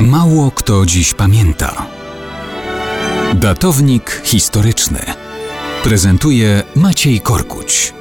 Mało kto dziś pamięta. Datownik historyczny prezentuje Maciej Korkuć.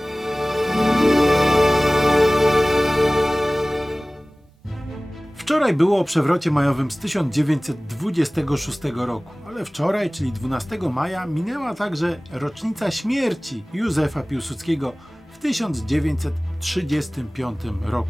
Wczoraj było o przewrocie majowym z 1926 roku, ale wczoraj, czyli 12 maja, minęła także rocznica śmierci Józefa Piłsudskiego w 1935 roku.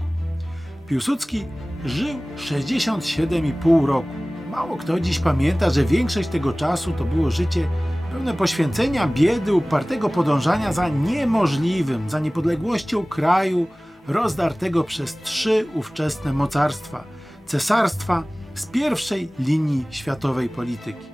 Piłsudski żył 67,5 roku. Mało kto dziś pamięta, że większość tego czasu to było życie pełne poświęcenia, biedy, upartego podążania za niemożliwym, za niepodległością kraju rozdartego przez trzy ówczesne mocarstwa cesarstwa z pierwszej linii światowej polityki.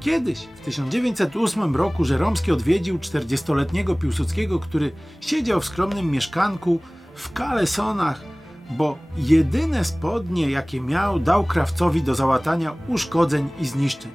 Kiedyś, w 1908 roku, Żeromski odwiedził 40-letniego Piłsudskiego, który siedział w skromnym mieszkanku w Kalesonach bo jedyne spodnie, jakie miał, dał krawcowi do załatania uszkodzeń i zniszczeń.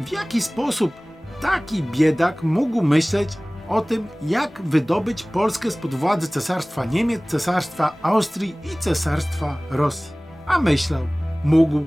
W jaki sposób taki biedak mógł myśleć o tym, jak wydobyć Polskę spod władzy Cesarstwa Niemiec, Cesarstwa Austrii i Cesarstwa Rosji? A myślał, mógł.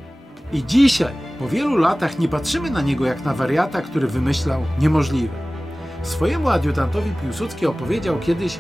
I dzisiaj, po wielu latach, nie patrzymy na niego jak na wariata, który wymyślał niemożliwe. Swojemu adiutantowi Piłsudski opowiedział kiedyś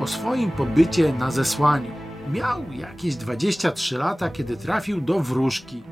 o swoim pobycie na zesłaniu. Miał jakieś 23 lata, kiedy trafił do wróżki.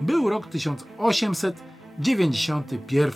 Był rok 1891.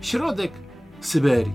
Środek Syberii.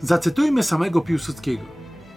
Zacytujmy samego Piłsudskiego.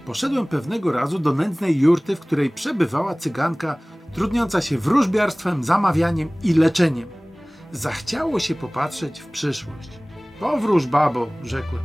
Poszedłem pewnego razu do nędznej jurty, w której przebywała cyganka trudniąca się wróżbiarstwem, zamawianiem i leczeniem. Zachciało się popatrzeć w przyszłość. Powróż, babo, rzekłem.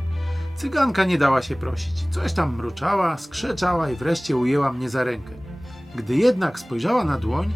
Cyganka nie dała się prosić. Coś tam mruczała, skrzeczała i wreszcie ujęła mnie za rękę. Gdy jednak spojrzała na dłoń,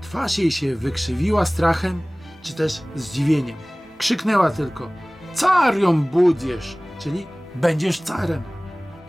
twarz jej się wykrzywiła strachem, czy też zdziwieniem. Krzyknęła tylko: Carią budziesz, czyli będziesz carem.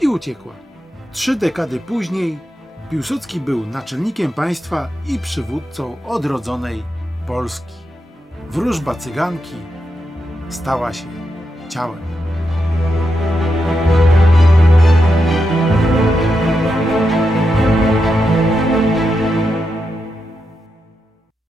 I uciekła. Trzy dekady później Piłsudski był naczelnikiem państwa i przywódcą odrodzonej Polski. Wróżba cyganki stała się ciałem.